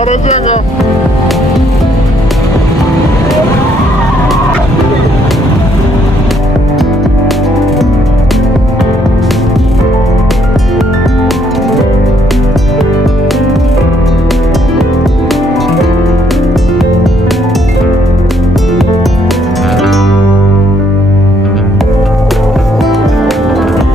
Ahora llega.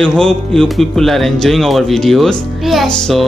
I hope you people are enjoying our videos Yes. so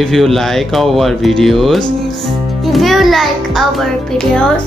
if you like our videos If you like our videos,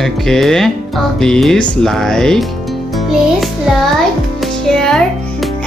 okay oh, please like please like, share,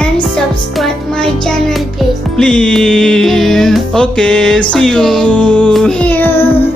and subscribe my channel, please. please okay see you See you.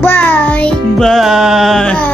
Bye. bye Bye.